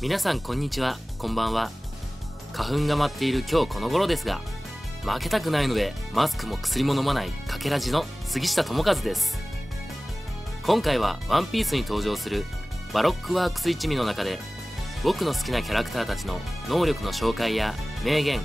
皆さんこんにちは。こんばんは。花粉が舞っている今日この頃ですが負けたくないのでマスクも薬も飲まないかけらじの杉下智和です。今回は「ワンピースに登場するバロックワークス一味の中で僕の好きなキャラクターたちの能力の紹介や名言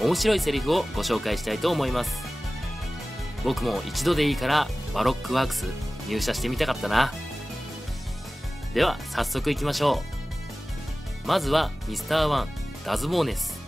面白いセリフをご紹介したいと思います。僕も一度でいいからバロックワークス入社してみたかったな。では早速いきましょう。まずはミスターワンダズボーネス。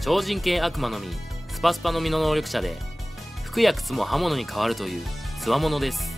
超人系悪魔の実スパスパの実の能力者で服や靴も刃物に変わるという強者です。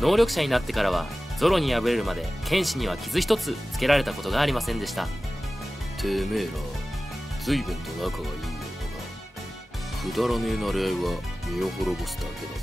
能力者になってからはゾロに敗れるまで剣士には傷一つつけられたことがありませんでした。てめえら随分と仲がいいようだな。くだらねえなれ合いは身を滅ぼすだけだぜ。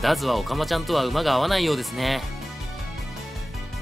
ダズはオカマちゃんとは馬が合わないようですね。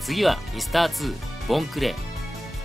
次はミスター2ボンクレ。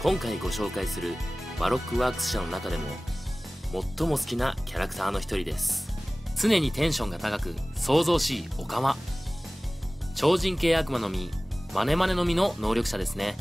今回ご紹介するバロックワークス社の中でも最も好きなキャラクターの一人です。常にテンションが高く騒々しいオカマ。超人系悪魔の実マネマネの実の能力者ですね。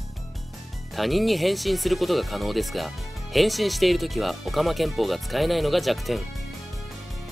他人に変身することが可能ですが変身している時はオカマ拳法が使えないのが弱点。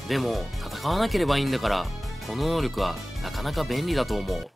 でも戦わなければいいんだからこの能力はなかなか便利だと思う。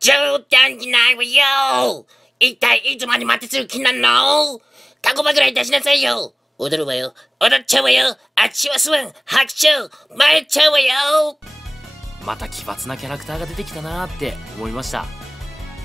冗談じゃないわよ！一体いつまで待ってする気なの？タコパぐらい出しなさいよ。踊るわよ。踊っちゃうわよ。あっちはスワン拍手参っちゃうわよ。また奇抜なキャラクターが出てきたなーって思いました。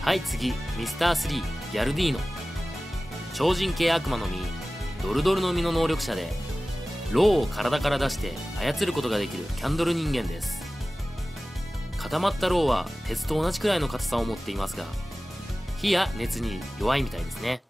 はい次ミスター3ギャルディーノ。超人系悪魔の実ドルドルの実の能力者でローを体から出して操ることができるキャンドル人間です。固まったローは鉄と同じくらいの硬さを持っていますが火や熱に弱いみたいですね。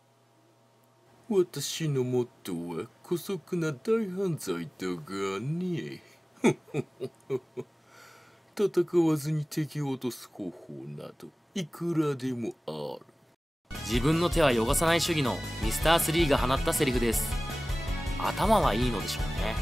私のモットーは姑息な大犯罪だがね。戦わずに敵を落とす方法などいくらでもある。自分の手は汚さない主義のミスター3が放ったセリフです。頭はいいのでしょうね。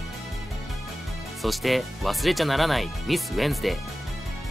そして忘れちゃならないミス・ウェンズデー。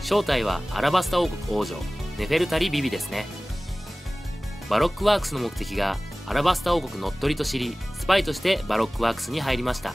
正体はアラバスタ王国王女ネフェルタリ・ビビですねバロックワークスの目的がアラバスタ王国乗っ取りと知りスパイとしてバロックワークスに入りました。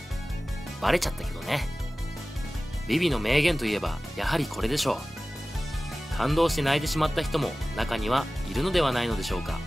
バレちゃったけどね。ビビの名言といえばやはりこれでしょう。感動して泣いてしまった人も中にはいるのではないのでしょうか。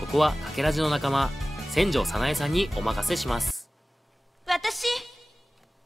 ここはかけらじの仲間千条早苗さんにお任せします私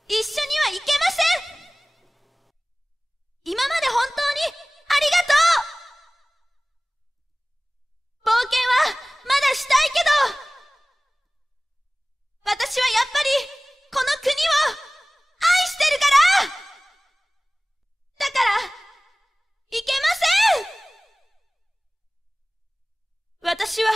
一緒には行けません今まで本当にありがとう冒険はまだしたいけど私はやっぱりこの国を愛してるからだからいけません私は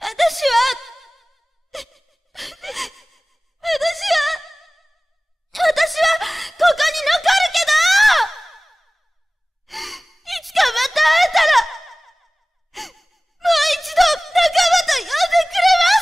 私は私は、私は、ここに残るけどいつかまた会えたら、もう一度仲間と呼んでくれま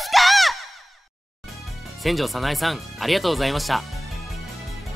すか？千条早苗さんありがとうございました。は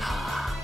あ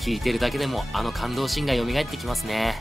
聞いてるだけでもあの感動シーンが蘇ってきますね。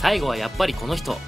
最後はやっぱりこの人。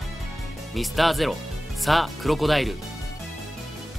ミスターゼロ。サー・クロコダイル。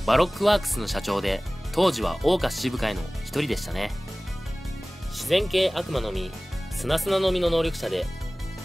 バロックワークスの社長で当時は王下七武海の一人でしたね。自然系悪魔の実。スナスナの実の能力者で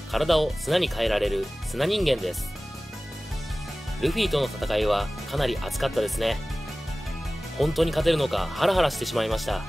体を砂に変えられる砂人間です。ルフィとの戦いはかなり熱かったですね。本当に勝てるのかハラハラしてしまいました。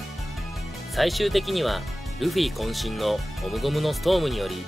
最終的にはルフィ渾身のゴムゴムのストームにより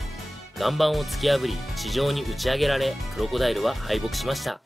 岩盤を突き破り地上に打ち上げられクロコダイルは敗北しました。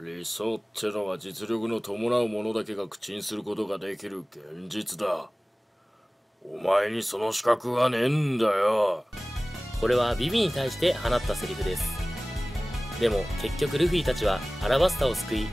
理想ってのは実力の伴う者だけが口にすることができる現実だ。お前にその資格はねえんだよ。これはビビに対して放ったセリフです。でも結局ルフィたちはアラバスタを救い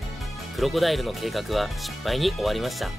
クロコダイルの計画は失敗に終わりました。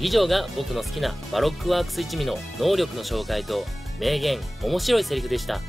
以上が僕の好きなバロックワークス一味の能力の紹介と名言面白いセリフでした。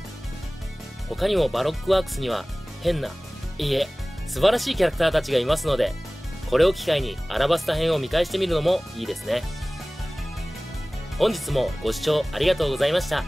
他にもバロックワークスには変ないいえ素晴らしいキャラクターたちがいますのでこれを機会にアラバスタ編を見返してみるのもいいですね。本日もご視聴ありがとうございました。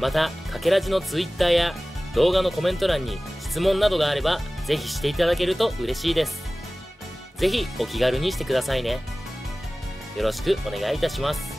またかけらじの Twitter や動画のコメント欄に質問などがあればぜひしていただけると嬉しいです。ぜひお気軽にしてくださいね。よろしくお願いいたします。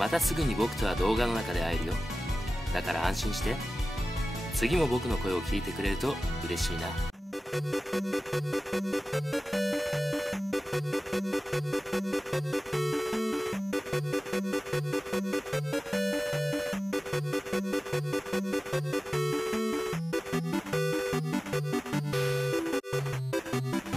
またすぐに僕とは動画の中で会えるよ。だから安心して。次も僕の声を聞いてくれると嬉しいな。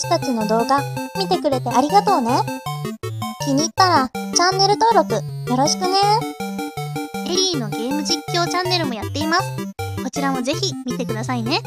私たちの動画見てくれてありがとうね。気に入ったらチャンネル登録よろしくね。エリーのゲーム実況チャンネルもやっています。こちらもぜひ見てくださいね。